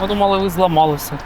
Ми думали, ви зламалися.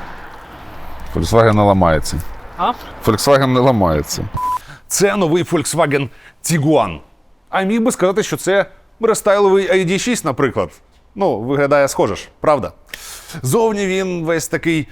Volkswagen не ламається. А? Volkswagen не ламається. Це новий Volkswagen Tiguan. А міг би сказати, що це рестайловий ID6, наприклад. Ну, виглядає схоже ж, правда? Зовні він весь такий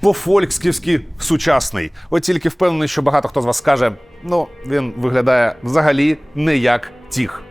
по-фольксківськи сучасний. От тільки впевнений, що багато хто з вас скаже: ну, він виглядає взагалі не як тіх.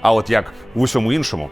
А от як в усьому іншому,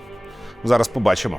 зараз побачимо.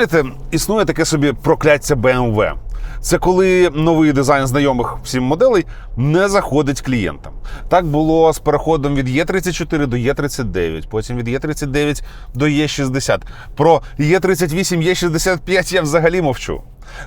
Знаєте, існує таке собі прокляття BMW. Це коли новий дизайн знайомих всім моделей не заходить клієнтам. Так було з переходом від Е34 до Е39, потім від Е39 до Е60. Про Е38, Е65 я взагалі мовчу.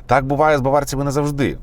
Так буває з баварцями не завжди,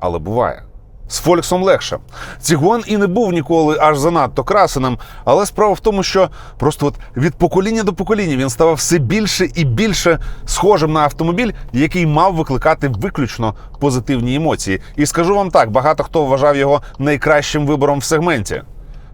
але буває. З Фольксом легше. Цігуан і не був ніколи аж занадто красеним, але справа в тому, що просто от від покоління до покоління він ставав все більше і більше схожим на автомобіль, який мав викликати виключно позитивні емоції. І скажу вам так: багато хто вважав його найкращим вибором в сегменті.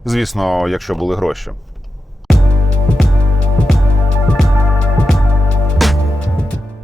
Звісно, якщо були гроші.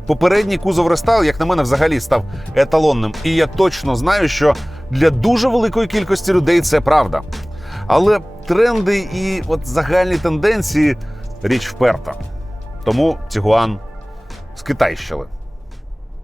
Попередній кузов рестайл, як на мене, взагалі став еталонним. І я точно знаю, що для дуже великої кількості людей це правда. Але тренди і от загальні тенденції річ вперта. Тому Тігуан скитайщили.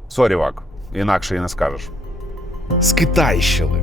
Сорі, Вак, інакше і не скажеш. Скитайщили.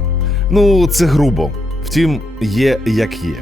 Ну, це грубо. Втім, є як є.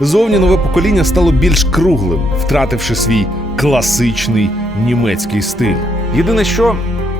Зовні нове покоління стало більш круглим, втративши свій класичний німецький стиль. Єдине, що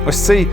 ось цей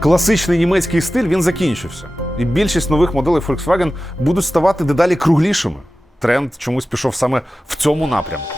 класичний німецький стиль він закінчився. І більшість нових моделей Volkswagen будуть ставати дедалі круглішими. Тренд чомусь пішов саме в цьому напрямку.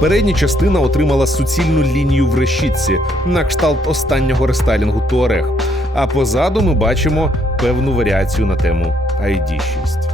Передня частина отримала суцільну лінію в решітці на кшталт останнього рестайлінгу Туарег. А позаду ми бачимо певну варіацію на тему ID6.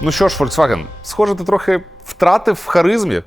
Ну що ж, Volkswagen, схоже, ти трохи втратив в харизмі.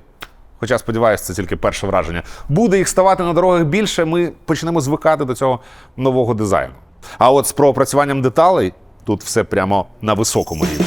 Хоча, сподіваюся, це тільки перше враження. Буде їх ставати на дорогах більше, ми почнемо звикати до цього нового дизайну. А от з проопрацюванням деталей тут все прямо на високому рівні.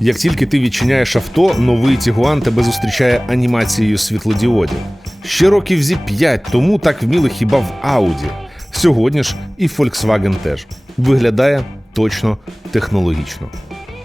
Як тільки ти відчиняєш авто, новий Тігуан тебе зустрічає анімацією світлодіодів. Ще років зі 5 тому так вміли хіба в Audi. Сьогодні ж і Volkswagen теж виглядає точно технологічно.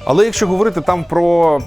Але якщо говорити там про,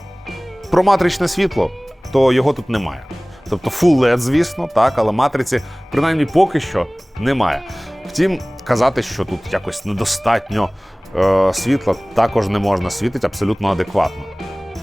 про матричне світло, то його тут немає. Тобто Full LED, звісно, так, але матриці, принаймні поки що, немає. Втім, казати, що тут якось недостатньо е, світла, також не можна. Світить абсолютно адекватно.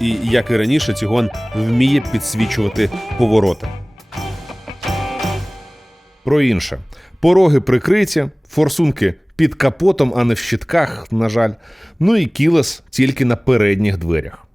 І як і раніше, Тігуан вміє підсвічувати повороти. Про інше. Пороги прикриті, форсунки під капотом, а не в щитках, на жаль. Ну і кілес тільки на передніх дверях.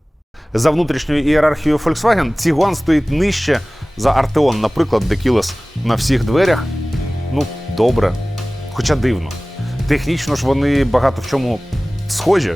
За внутрішньою ієрархією Volkswagen Tiguan стоїть нижче за Arteon, наприклад, де Кілес на всіх дверях. Ну, добре, хоча дивно. Технічно ж вони багато в чому схожі.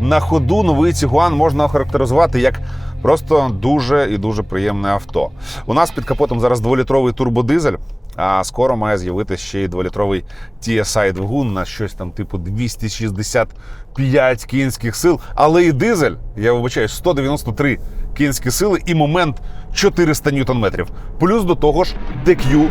На ходу новий Tiguan можна охарактеризувати як просто дуже і дуже приємне авто. У нас під капотом зараз дволітровий турбодизель, а скоро має з'явитися ще й дволітровий TSI двигун на щось там типу 265 кінських сил. Але і дизель, я вибачаю, 193 кінські сили і момент 400 ньютон-метрів. Плюс до того ж DQ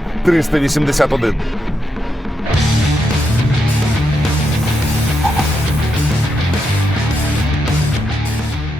381.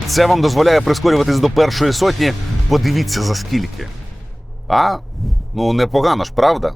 Це вам дозволяє прискорюватись до першої сотні. Подивіться за скільки. А? Ну, непогано ж, правда?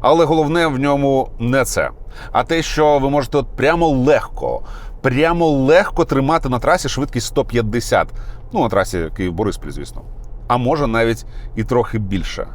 Але головне в ньому не це. А те, що ви можете от прямо легко, прямо легко тримати на трасі швидкість 150. Ну, на трасі Київ-Бориспіль, звісно. А може навіть і трохи більше.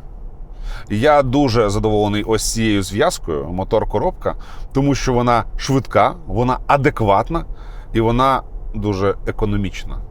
Я дуже задоволений ось цією зв'язкою мотор-коробка, тому що вона швидка, вона адекватна і вона дуже економічна.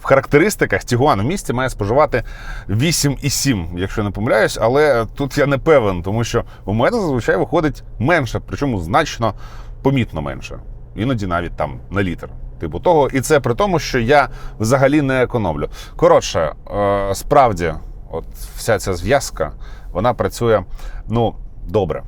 В характеристиках Тігуан в місті має споживати 8,7, якщо не помиляюсь, але тут я не певен, тому що у мене зазвичай виходить менше, причому значно помітно менше. Іноді навіть там на літр. Типу того, і це при тому, що я взагалі не економлю. Коротше, е, справді, от вся ця зв'язка, вона працює ну добре,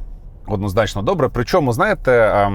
однозначно добре. Причому, знаєте, е,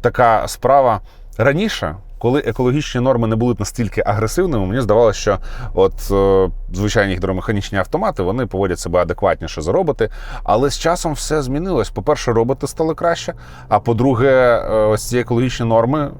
така справа раніше, коли екологічні норми не були настільки агресивними, мені здавалося, що от е, звичайні гідромеханічні автомати вони поводять себе адекватніше за роботи. Але з часом все змінилось. По-перше, роботи стали краще. А по-друге, е, ось ці екологічні норми.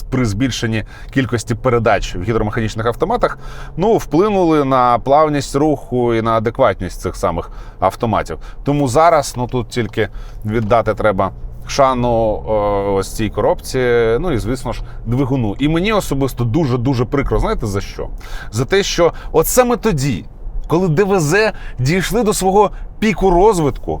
При збільшенні кількості передач в гідромеханічних автоматах ну вплинули на плавність руху і на адекватність цих самих автоматів. Тому зараз ну тут тільки віддати треба шану е, ось цій коробці. Ну і звісно ж, двигуну. І мені особисто дуже дуже прикро. Знаєте за що? За те, що от саме тоді, коли ДВЗ дійшли до свого піку розвитку,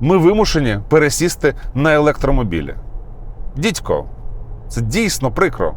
ми вимушені пересісти на електромобілі. Дідько, це дійсно прикро.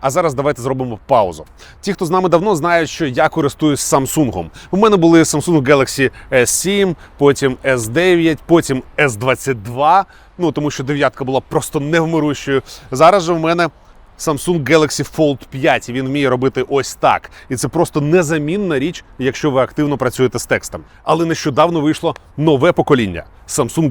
А зараз давайте зробимо паузу. Ті, хто з нами давно, знають, що я користуюсь Samsung. У мене були Samsung Galaxy S7, потім S9, потім S22. Ну тому що дев'ятка була просто невмирущою. Зараз же в мене Samsung Galaxy Fold 5, і він вміє робити ось так. І це просто незамінна річ, якщо ви активно працюєте з текстом. Але нещодавно вийшло нове покоління Samsung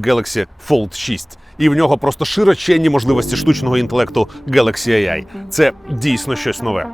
Galaxy Fold 6. І в нього просто широченні можливості штучного інтелекту Galaxy AI. Це дійсно щось нове.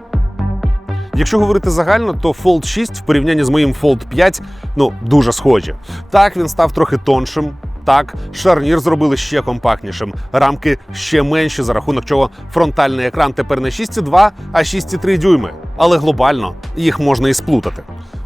Якщо говорити загально, то Fold 6 в порівнянні з моїм Fold 5 ну дуже схожі. Так, він став трохи тоншим. Так, шарнір зробили ще компактнішим, рамки ще менші, за рахунок чого фронтальний екран тепер не 6,2, а 6,3 дюйми. Але глобально їх можна і сплутати.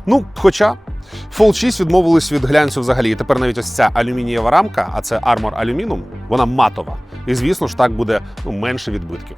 Ну, хоча Fold 6 відмовились від глянцю взагалі. І тепер навіть ось ця алюмінієва рамка, а це Armor Aluminum, вона матова. І звісно ж так буде ну, менше відбитків.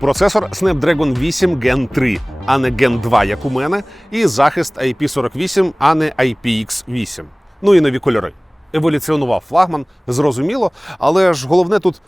Процесор Snapdragon 8 Gen 3, а не Gen 2, як у мене, і захист IP48, а не IPX8. Ну і нові кольори. Еволюціонував флагман, зрозуміло, але ж головне тут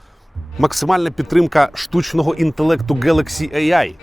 максимальна підтримка штучного інтелекту Galaxy AI.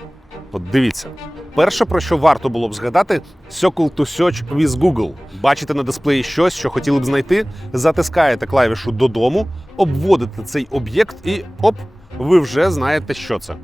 От дивіться. Перше, про що варто було б згадати, Circle to Search with Google. Бачите на дисплеї щось, що хотіли б знайти, затискаєте клавішу додому, обводите цей об'єкт і оп, ви вже знаєте, що це.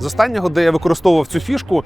З останнього, де я використовував цю фішку,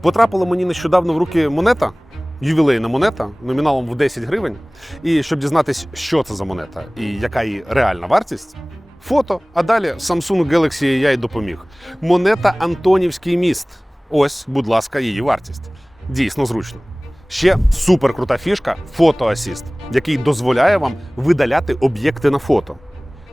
потрапила мені нещодавно в руки монета, ювілейна монета номіналом в 10 гривень. І щоб дізнатись, що це за монета і яка її реальна вартість, фото, а далі Samsung Galaxy AI допоміг. Монета Антонівський міст. Ось, будь ласка, її вартість. Дійсно зручно. Ще супер крута фішка фотоасіст, який дозволяє вам видаляти об'єкти на фото.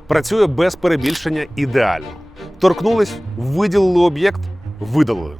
Працює без перебільшення ідеально. Торкнулись, виділили об'єкт, видалили.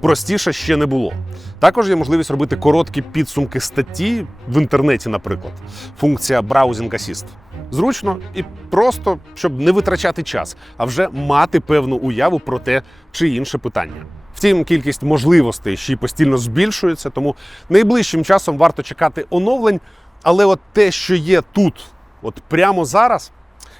Простіше ще не було. Також є можливість робити короткі підсумки статті в інтернеті, наприклад. Функція Browsing Assist. Зручно і просто, щоб не витрачати час, а вже мати певну уяву про те чи інше питання. Втім, кількість можливостей ще й постійно збільшується, тому найближчим часом варто чекати оновлень. Але от те, що є тут, от прямо зараз,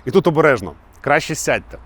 і тут обережно, краще сядьте.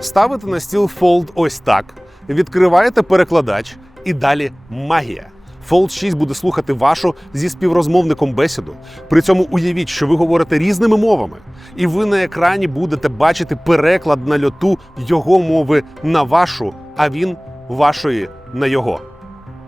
Ставите на стіл Fold ось так, відкриваєте перекладач і далі магія. Fold 6 буде слухати вашу зі співрозмовником бесіду. При цьому уявіть, що ви говорите різними мовами, і ви на екрані будете бачити переклад на льоту його мови на вашу, а він вашої на його.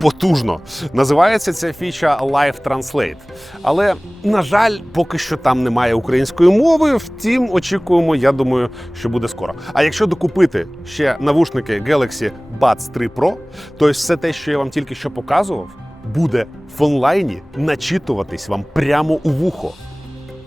Потужно називається ця фіча Live Translate. Але на жаль, поки що там немає української мови. Втім, очікуємо, я думаю, що буде скоро. А якщо докупити ще навушники Galaxy Buds 3 Pro, то все те, що я вам тільки що показував, буде в онлайні начитуватись вам прямо у вухо.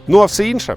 Ну а все інше?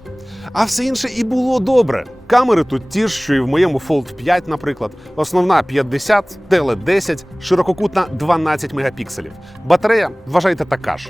А все інше і було добре. Камери тут ті ж, що і в моєму Fold 5, наприклад. Основна 50, теле 10, ширококутна 12 мегапікселів. Батарея, вважайте, така ж.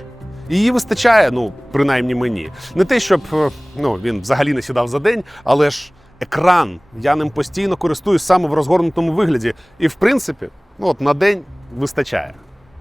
Її вистачає, ну, принаймні мені. Не те, щоб е, ну, він взагалі не сідав за день, але ж екран. Я ним постійно користуюсь саме в розгорнутому вигляді. І в принципі, ну, от на день вистачає.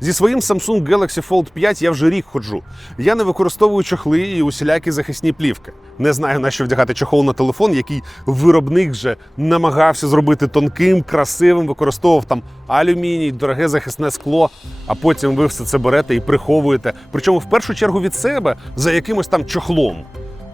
Зі своїм Samsung Galaxy Fold 5 я вже рік ходжу. Я не використовую чохли і усілякі захисні плівки. Не знаю, на що вдягати чохол на телефон, який виробник вже намагався зробити тонким, красивим, використовував там алюміній, дороге захисне скло, а потім ви все це берете і приховуєте. Причому в першу чергу від себе за якимось там чохлом.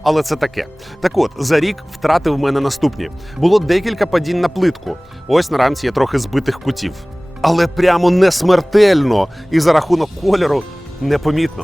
Але це таке. Так от, за рік втрати в мене наступні. Було декілька падінь на плитку. Ось на рамці є трохи збитих кутів. Але прямо не смертельно і за рахунок кольору непомітно.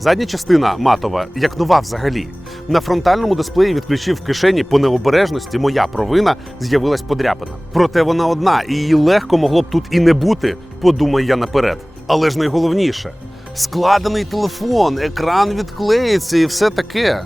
Задня частина матова, як нова взагалі. На фронтальному дисплеї від ключів в кишені по необережності моя провина з'явилась подряпина. Проте вона одна, і її легко могло б тут і не бути, подумаю я наперед. Але ж найголовніше складений телефон, екран відклеїться і все таке.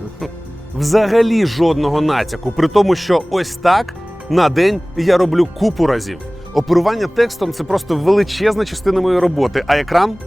Взагалі жодного натяку, при тому, що ось так на день я роблю купу разів. Оперування текстом це просто величезна частина моєї роботи, а екран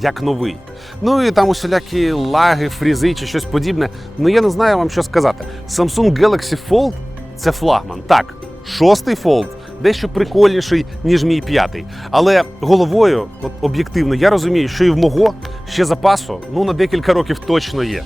як новий. Ну і там усілякі лаги, фрізи чи щось подібне. Ну я не знаю вам що сказати. Samsung Galaxy Fold це флагман. Так, шостий Fold дещо прикольніший, ніж мій п'ятий. Але головою, от об'єктивно, я розумію, що і в мого ще запасу ну на декілька років точно є.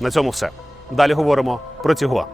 На цьому все. Далі говоримо про Тігуан.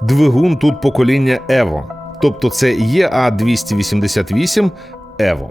Двигун тут покоління Evo. Тобто це EA288 Evo.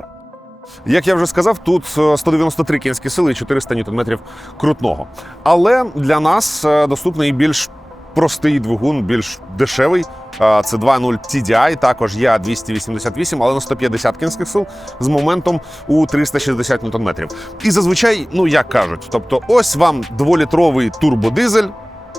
Як я вже сказав, тут е, 193 кінські сили і 400 ньютон-метрів крутного. Але для нас е, доступний більш простий двигун, більш дешевий. Е, Це 2.0 TDI, також є 288, але на 150 кінських сил з моментом у 360 ньютон-метрів. І зазвичай, ну як кажуть, тобто ось вам дволітровий турбодизель,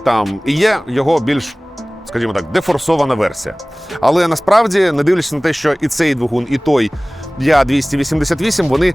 там і є його більш скажімо так, дефорсована версія. Але насправді, не дивлячись на те, що і цей двигун, і той я 288, вони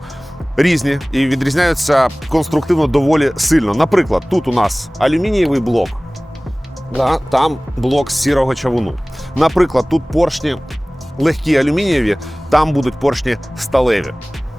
різні і відрізняються конструктивно доволі сильно. Наприклад, тут у нас алюмінієвий блок, да, там блок з сірого чавуну. Наприклад, тут поршні легкі алюмінієві, там будуть поршні сталеві.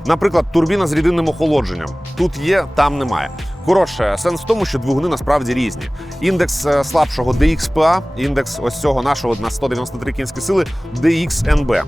Наприклад, турбіна з рідинним охолодженням. Тут є, там немає. Коротше, сенс в тому, що двигуни насправді різні. Індекс е, слабшого DXPA, індекс ось цього нашого на 193 кінські сили DXNB.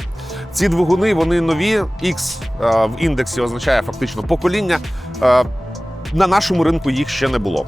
Ці двигуни вони нові. X е, в індексі означає фактично покоління. Е, На нашому ринку їх ще не було.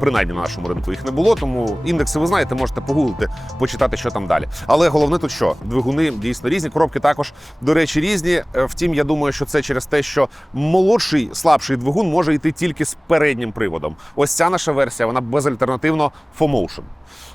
Принаймні на нашому ринку їх не було, тому індекси ви знаєте, можете погуглити, почитати, що там далі. Але головне тут що? Двигуни дійсно різні, коробки також, до речі, різні. Е, Втім, я думаю, що це через те, що молодший, слабший двигун може йти тільки з переднім приводом. Ось ця наша версія, вона безальтернативно 4Motion.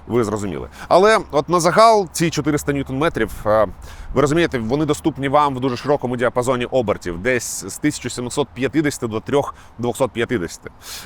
Ви зрозуміли. Але от на загал ці 400 ньютон-метрів, е, ви розумієте, вони доступні вам в дуже широкому діапазоні обертів, десь з 1750 до 3250.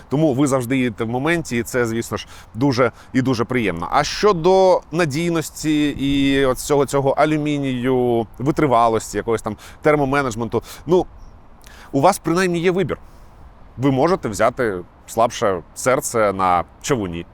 Тому ви завжди їдете в моменті, і це, звісно ж, дуже і дуже приємно. А щодо надійності і от цього цього алюмінію, витривалості, якогось там термоменеджменту, ну у вас принаймні є вибір. Ви можете взяти слабше серце на чавуні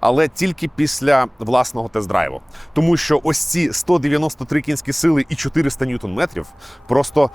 але тільки після власного тест-драйву. Тому що ось ці 193 кінські сили і 400 ньютон-метрів просто,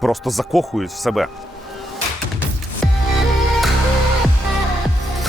просто закохують в себе.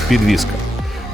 Підвізка.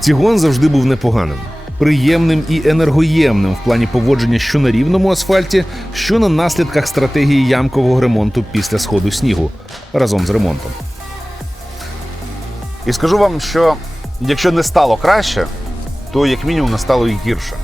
Тігуан завжди був непоганим, приємним і енергоємним в плані поводження що на рівному асфальті, що на наслідках стратегії ямкового ремонту після сходу снігу разом з ремонтом. І скажу вам, що якщо не стало краще, то як мінімум не стало і гірше.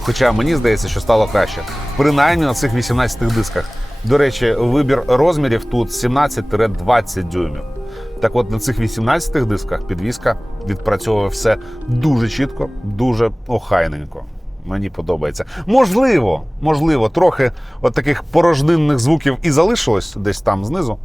Хоча мені здається, що стало краще. Принаймні на цих 18 дисках. До речі, вибір розмірів тут 17-20 дюймів. Так от на цих 18 дисках підвіска відпрацьовує все дуже чітко, дуже охайненько. Мені подобається. Можливо, можливо, трохи от таких порожнинних звуків і залишилось десь там знизу,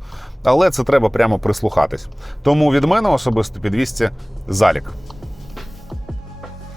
але це треба прямо прислухатись. Тому від мене особисто під 200 залік.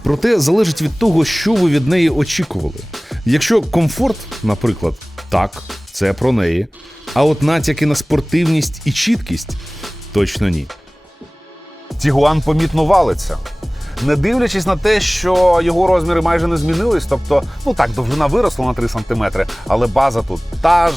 Проте залежить від того, що ви від неї очікували. Якщо комфорт, наприклад, так, це про неї. А от натяки на спортивність і чіткість точно ні. Тігуан помітно валиться. Не дивлячись на те, що його розміри майже не змінились, тобто, ну так, довжина виросла на 3 см, але база тут та ж,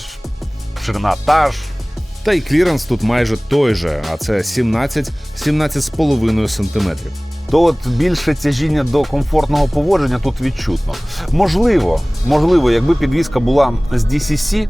ширина та ж. Та й кліренс тут майже той же, а це 17 17,5 сантиметрів. то от більше тяжіння до комфортного поводження тут відчутно. Можливо, можливо, якби підвізка була з DCC,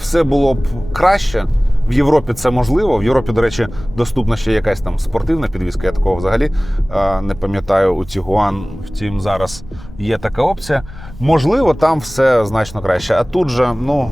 все було б краще. В Європі це можливо. В Європі, до речі, доступна ще якась там спортивна підвізка. Я такого взагалі е, не пам'ятаю у Тігуан. Втім, зараз є така опція. Можливо, там все значно краще. А тут же, ну,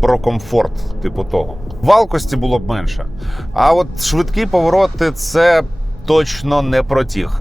про комфорт, типу того. Валкості було б менше. А от швидкі повороти це точно не протіг.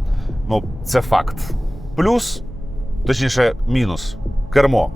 Ну, це факт. Плюс, точніше, мінус кермо.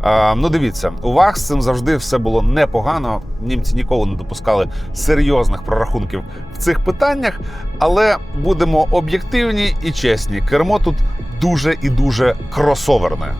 А, ну, дивіться, у вас з цим завжди все було непогано. Німці ніколи не допускали серйозних прорахунків в цих питаннях, але будемо об'єктивні і чесні. Кермо тут дуже і дуже кросоверне.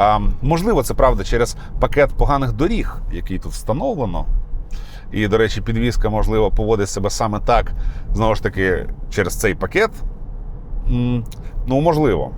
А, можливо, це правда через пакет поганих доріг, який тут встановлено. І, до речі, підвізка, можливо, поводить себе саме так, знову ж таки, через цей пакет. Ну, можливо.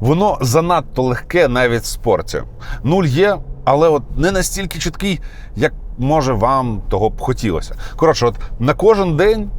Воно занадто легке навіть в спорті. Нуль є, але от не настільки чіткий, як може вам того б хотілося. Коротше, от на кожен день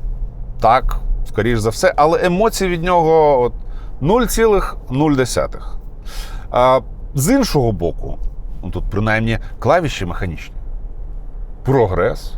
так, скоріш за все, але емоції від нього от 0,0. З іншого боку, ну тут принаймні клавіші механічні. Прогрес.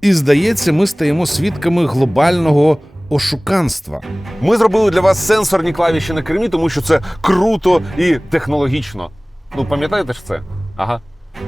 І здається, ми стаємо свідками глобального ошуканства. Ми зробили для вас сенсорні клавіші на кермі, тому що це круто і технологічно. Ну, пам'ятаєте ж це? Ага.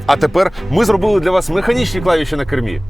А тепер ми зробили для вас механічні клавіші на кермі.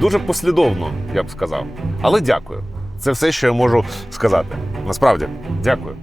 Дуже послідовно, я б сказав. Але дякую. Це все, що я можу сказати. Насправді, дякую.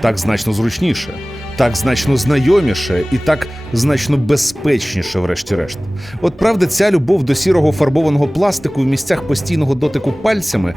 Так значно зручніше, так значно знайоміше і так значно безпечніше, врешті-решт. От правда, ця любов до сірого фарбованого пластику в місцях постійного дотику пальцями.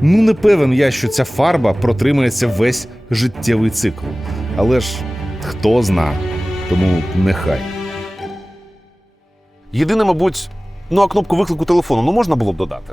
Ну, не певен я, що ця фарба протримається весь життєвий цикл. Але ж хто зна, тому нехай. Єдине, мабуть, ну а кнопку виклику телефону ну можна було б додати.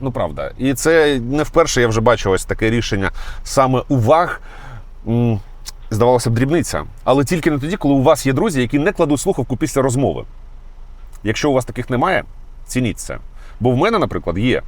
Ну правда. І це не вперше я вже бачу ось таке рішення саме уваг. Здавалося б, дрібниця. Але тільки не тоді, коли у вас є друзі, які не кладуть слухавку після розмови. Якщо у вас таких немає, цініть це. Бо в мене, наприклад, є.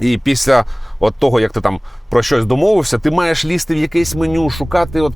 І після от того, як ти там про щось домовився, ти маєш лізти в якесь меню, шукати. От...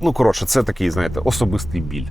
Ну, коротше, це такий, знаєте, особистий біль.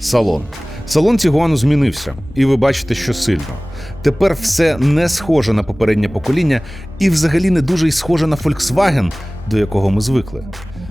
Салон. Салон Тігуану змінився, і ви бачите, що сильно. Тепер все не схоже на попереднє покоління, і взагалі не дуже й схоже на Volkswagen, до якого ми звикли.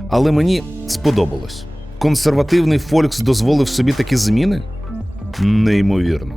Але мені сподобалось. Консервативний Фолькс дозволив собі такі зміни? Неймовірно.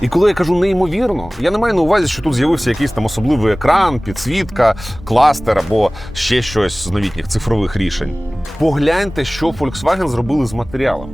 І коли я кажу неймовірно, я не маю на увазі, що тут з'явився якийсь там особливий екран, підсвітка, кластер або ще щось з новітніх цифрових рішень. Погляньте, що Volkswagen зробили з матеріалами.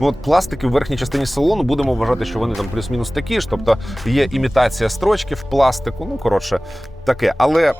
Ну, от пластики в верхній частині салону будемо вважати, що вони там плюс-мінус такі ж, тобто є імітація строчки в пластику, ну коротше, таке. Але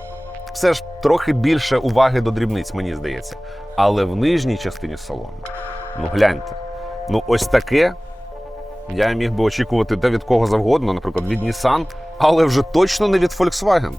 все ж трохи більше уваги до дрібниць, мені здається. Але в нижній частині салону, ну гляньте, ну ось таке я міг би очікувати та від кого завгодно, наприклад, від Nissan, але вже точно не від Volkswagen.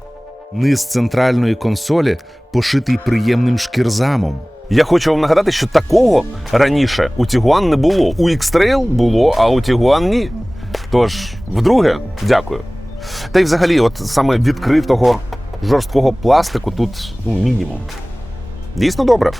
Низ центральної консолі пошитий приємним шкірзамом. Я хочу вам нагадати, що такого раніше у Tiguan не було. У X-Trail було, а у Tiguan ні. Тож, вдруге, дякую. Та й взагалі, от саме відкритого жорсткого пластику тут ну, мінімум. Дійсно добре.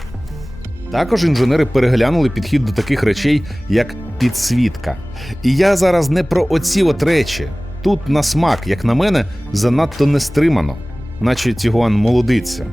Також інженери переглянули підхід до таких речей, як підсвітка. І я зараз не про оці от речі. Тут на смак, як на мене, занадто нестримано, наче Тігуан молодиться.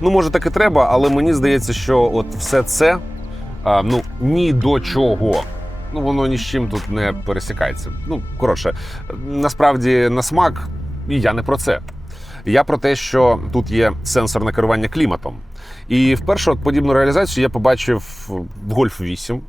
Ну, може, так і треба, але мені здається, що от все це а, ну ні до чого. Ну, воно ні з чим тут не пересікається. Ну, коротше, насправді на смак, і я не про це. Я про те, що тут є сенсорне керування кліматом. І вперше от подібну реалізацію я побачив в Golf 8.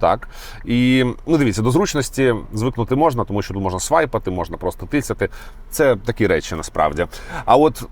Так. І ну дивіться, до зручності звикнути можна, тому що тут можна свайпати, можна просто тицяти. Це такі речі насправді. А от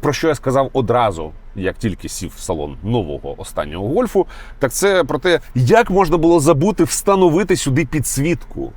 про що я сказав одразу, як тільки сів в салон нового останнього гольфу, так це про те, як можна було забути встановити сюди підсвітку.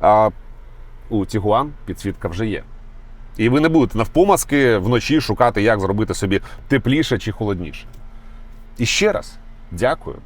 А у Тігуан підсвітка вже є. І ви не будете навпомазки вночі шукати, як зробити собі тепліше чи холодніше. І ще раз дякую.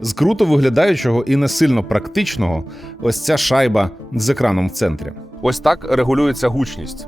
З круто виглядаючого і не сильно практичного, ось ця шайба з екраном в центрі. Ось так регулюється гучність.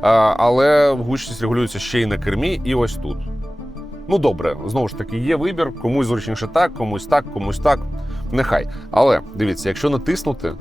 А, але гучність регулюється ще й на кермі, і ось тут. Ну добре, знову ж таки, є вибір, комусь зручніше так, комусь так, комусь так. Нехай. Але дивіться, якщо натиснути,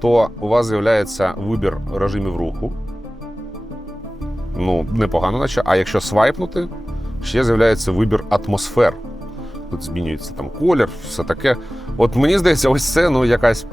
то у вас з'являється вибір режимів руху. Ну, непогано, наче. А якщо свайпнути, ще з'являється вибір атмосфер. Тут змінюється там колір, все таке. От мені здається, ось це ну, якась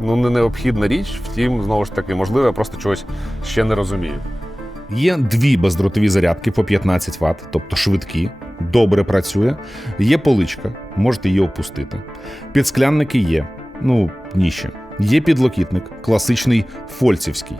ну, не необхідна річ. Втім, знову ж таки, можливо, я просто чогось ще не розумію. Є дві бездротові зарядки по 15 Вт, тобто швидкі, добре працює. Є поличка, можете її опустити. Підсклянники є, ну ніще. Є підлокітник, класичний фольцівський.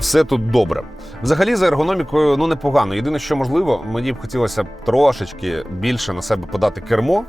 Все тут добре. Взагалі, за ергономікою ну непогано. Єдине, що можливо, мені б хотілося трошечки більше на себе подати кермо,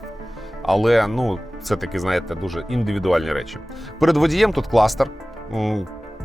але ну, це такі, знаєте, дуже індивідуальні речі. Перед водієм тут кластер.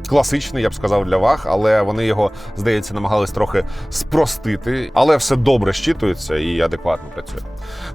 Класичний, я б сказав, для ваг, але вони його, здається, намагались трохи спростити. Але все добре щитується і адекватно працює.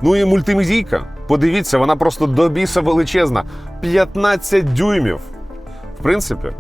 Ну і мультимедійка. Подивіться, вона просто до біса величезна. 15 дюймів. В принципі,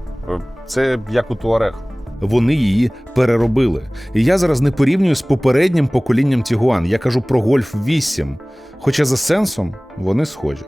це як у Туарег. Вони її переробили. І я зараз не порівнюю з попереднім поколінням Тігуан. Я кажу про Гольф 8. Хоча за сенсом вони схожі.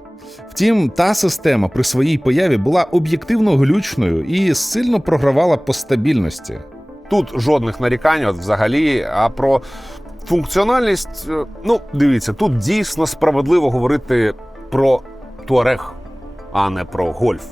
Втім, та система при своїй появі була об'єктивно глючною і сильно програвала по стабільності. Тут жодних нарікань, от взагалі. А про функціональність, е, ну дивіться, тут дійсно справедливо говорити про Туарег, а не про гольф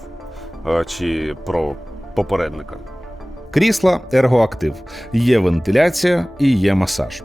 е, чи про попередника. Крісла ергоактив, є вентиляція і є масаж.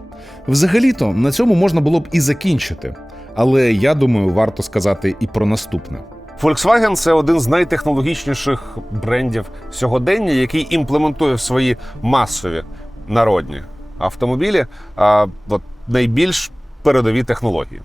Взагалі-то на цьому можна було б і закінчити. Але я думаю, варто сказати і про наступне. Volkswagen – це один з найтехнологічніших брендів сьогодення, який імплементує в свої масові народні автомобілі а, от, найбільш передові технології.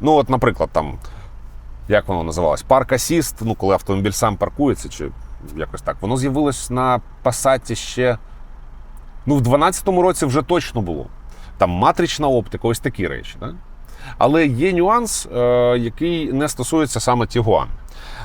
Ну, от, наприклад, там, як воно називалось, Park Assist, ну, коли автомобіль сам паркується, чи якось так, воно з'явилось на Passat ще. Ну, в 12-му році вже точно було. Там матрична оптика, ось такі речі. Да? Але є нюанс, е, який не стосується саме.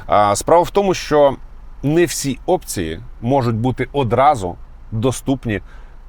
Е, Справа в тому, що не всі опції можуть бути одразу доступні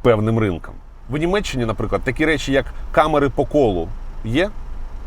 певним ринкам. В Німеччині, наприклад, такі речі, як камери по колу, є,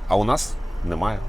а у нас немає.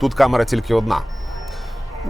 Тут камера тільки одна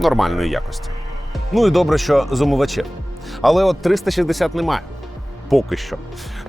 нормальної якості. Ну і добре, що з. Але от 360 немає. Поки що.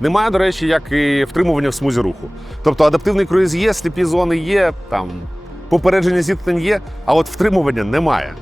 Немає, до речі, як і втримування в смузі руху. Тобто адаптивний круїз є, сліпі зони є, там попередження зіткнень є, а от втримування немає.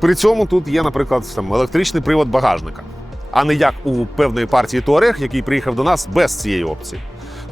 При цьому тут є, наприклад, там, електричний привод багажника, а не як у певної партії Туарег, який приїхав до нас без цієї опції.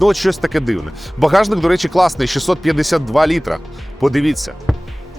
Ну, от щось таке дивне. Багажник, до речі, класний, 652 літра. Подивіться,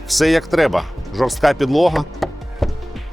все як треба. Жорстка підлога.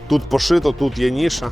Тут пошито, тут є ніша.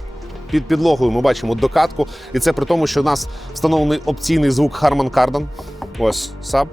Під підлогою ми бачимо докатку, і це при тому, що у нас встановлений опційний звук Harman Kardon. Ось саб.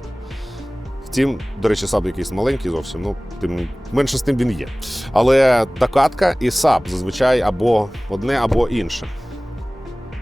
Втім, до речі, саб якийсь маленький зовсім, ну тим менше з тим він є. Але докатка і саб зазвичай або одне, або інше.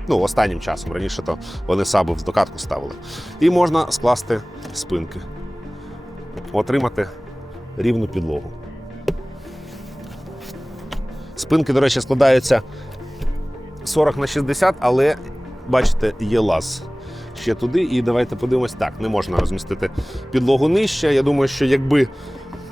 Ну, останнім часом раніше то вони саби в докатку ставили. І можна скласти спинки, отримати рівну підлогу. Спинки, до речі, складаються 40 на 60, але бачите, є лаз ще туди. І давайте подивимось. Так, не можна розмістити підлогу нижче. Я думаю, що якби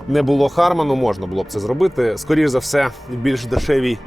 не було Харману, можна було б це зробити. Скоріше за все, в більш дешевій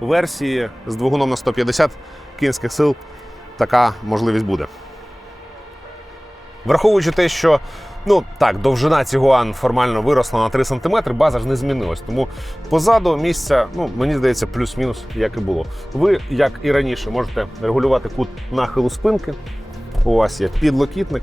версії з двигуном на 150 кінських сил така можливість буде. Враховуючи те, що ну так, довжина Тігуан формально виросла на 3 см, база ж не змінилась. Тому позаду місця, ну мені здається, плюс-мінус, як і було. Ви, як і раніше, можете регулювати кут нахилу спинки. У вас є підлокітник.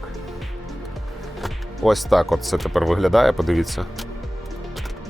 Ось так от це тепер виглядає. Подивіться.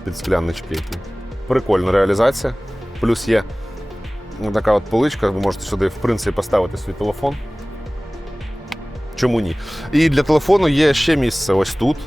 Під скляннички. які. Прикольна реалізація. Плюс є така от поличка, ви можете сюди, в принципі, поставити свій телефон. Чому ні? І для телефону є ще місце ось тут,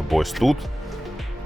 або ось тут.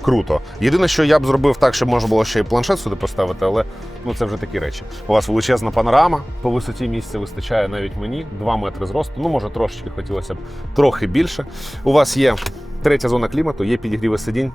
Круто. Єдине, що я б зробив так, щоб можна було ще й планшет сюди поставити, але ну це вже такі речі. У вас величезна панорама, по висоті місця вистачає навіть мені 2 метри зросту. Ну, може, трошечки хотілося б трохи більше. У вас є третя зона клімату, є підігріви сидінь,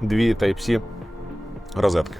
дві Type-C розетки.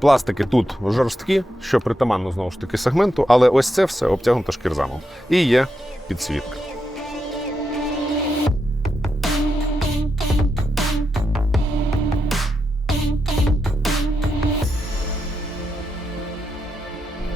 Пластики тут жорсткі, що притаманно знову ж таки сегменту, але ось це все обтягнуто шкірзамом. І є підсвітка.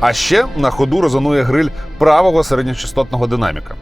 А ще на ходу резонує гриль правого середньочастотного динаміка.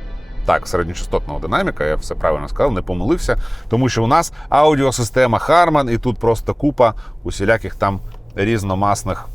Так, середньочастотного динаміка, я все правильно сказав, не помилився, тому що у нас аудіосистема Harman, і тут просто купа усіляких там різномасних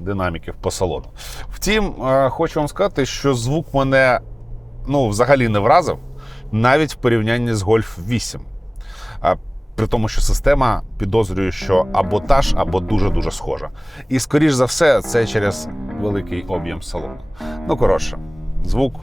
динаміків по салону. Втім, е, хочу вам сказати, що звук мене ну, взагалі не вразив, навіть в порівнянні з Golf 8. При тому, що система підозрює, що або та ж, або дуже-дуже схожа. І, скоріш за все, це через великий об'єм салону. Ну, коротше, звук.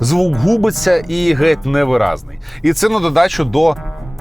Звук губиться і геть невиразний. І це на додачу до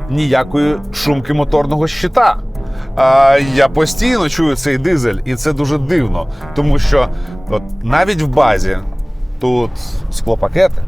ніякої шумки моторного щита. А, я постійно чую цей дизель, і це дуже дивно, тому що от, навіть в базі тут склопакети,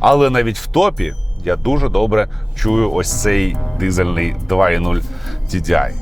але навіть в топі я дуже добре чую ось цей дизельний 2.0 TDI.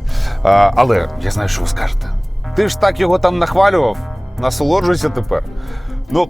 А, але я знаю, що ви скажете. Ти ж так його там нахвалював, насолоджуйся тепер. Ну,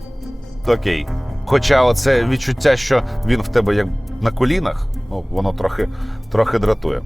окей. Хоча оце відчуття, що він в тебе як на колінах, ну, воно трохи, трохи дратує.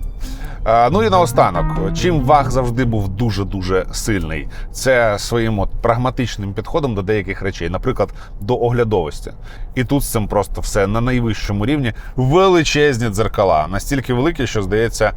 А, ну і наостанок, чим ваг завжди був дуже-дуже сильний, це своїм от прагматичним підходом до деяких речей, наприклад, до оглядовості. І тут з цим просто все на найвищому рівні. Величезні дзеркала, настільки великі, що здається,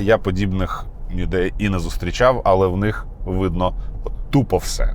я подібних ніде і не зустрічав, але в них видно тупо все.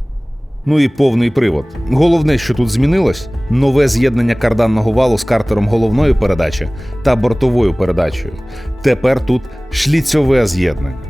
Ну і повний привод. Головне, що тут змінилось, нове з'єднання карданного валу з картером головної передачі та бортовою передачею. Тепер тут шліцьове з'єднання.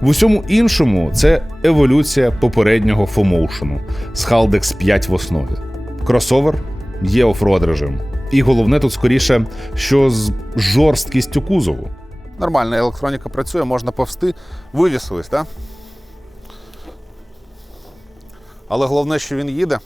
В усьому іншому це еволюція попереднього фомоушену з Haldex 5 в основі. Кросовер є офрод режим. І головне тут скоріше, що з жорсткістю кузову. Нормальна електроніка працює, можна повсти, вивісились, так? Але головне, що він їде.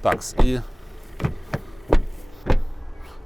Так, і.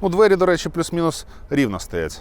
Ну, двері, до речі, плюс-мінус рівно стоять.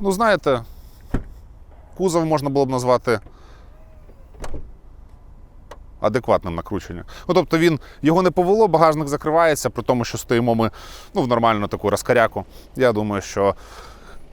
Ну, знаєте, кузов можна було б назвати адекватним накрученням. Ну, тобто він його не повело, багажник закривається, при тому, що стоїмо ми ну, в нормальну таку розкаряку. Я думаю, що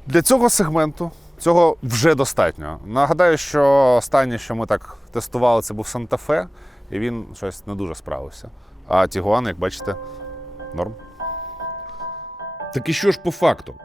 для цього сегменту цього вже достатньо. Нагадаю, що останнє, що ми так тестували, це був Санта-Фе, і він щось не дуже справився. А Тігуан, як бачите, норм. Так і що ж по факту?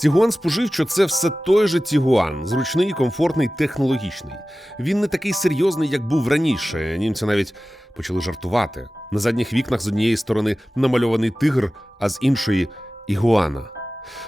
Тігуан споживчо це все той же Тігуан, зручний, комфортний, технологічний. Він не такий серйозний, як був раніше. Німці навіть почали жартувати. На задніх вікнах з однієї сторони намальований тигр, а з іншої ігуана.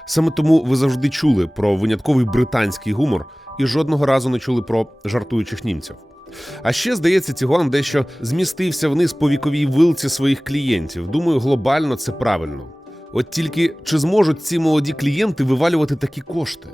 Саме тому ви завжди чули про винятковий британський гумор і жодного разу не чули про жартуючих німців. А ще, здається, Тігуан дещо змістився вниз по віковій вилці своїх клієнтів. Думаю, глобально це правильно. От тільки чи зможуть ці молоді клієнти вивалювати такі кошти?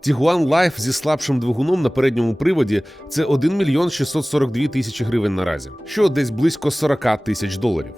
Тігуан Лайф зі слабшим двигуном на передньому приводі це 1 мільйон 642 тисячі гривень наразі, що десь близько 40 тисяч доларів.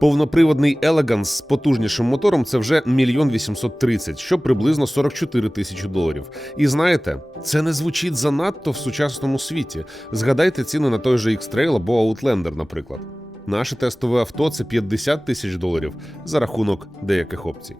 Повноприводний Elegance з потужнішим мотором це вже мільйон 830, що приблизно 44 тисячі доларів. І знаєте, це не звучить занадто в сучасному світі. Згадайте ціни на той же X-Trail або Outlander, наприклад. Наше тестове авто це 50 тисяч доларів за рахунок деяких опцій.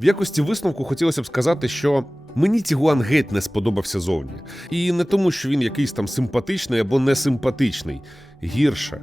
В якості висновку хотілося б сказати, що мені Тігуан геть не сподобався зовні. І не тому, що він якийсь там симпатичний або несимпатичний. Гірше,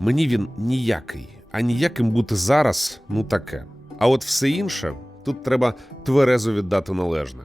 мені він ніякий, а ніяким бути зараз ну таке. А от все інше тут треба тверезо віддати належне.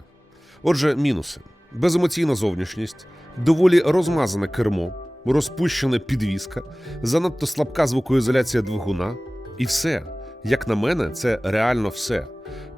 Отже, мінуси: беземоційна зовнішність, доволі розмазане кермо, розпущена підвіска, занадто слабка звукоізоляція двигуна, і все. Як на мене, це реально все.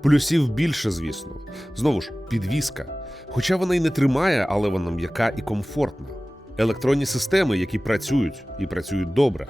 Плюсів більше, звісно. Знову ж, підвіска. Хоча вона й не тримає, але вона м'яка і комфортна. Електронні системи, які працюють і працюють добре.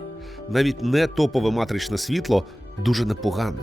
Навіть не топове матричне світло дуже непогане.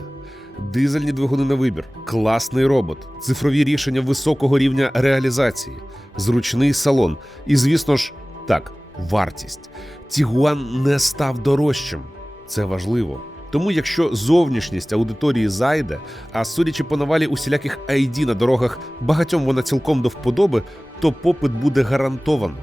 Дизельні двигуни на вибір, класний робот, цифрові рішення високого рівня реалізації, зручний салон. І, звісно ж, так, вартість. Тігуан не став дорожчим. Це важливо. Тому, якщо зовнішність аудиторії зайде, а судячи по навалі усіляких ID на дорогах, багатьом вона цілком до вподоби, то попит буде гарантовано.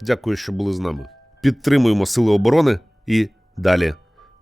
Дякую, що були з нами. Підтримуємо Сили оборони і далі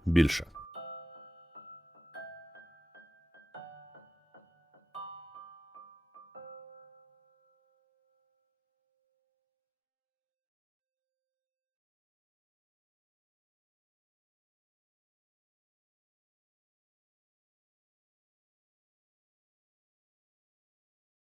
більше.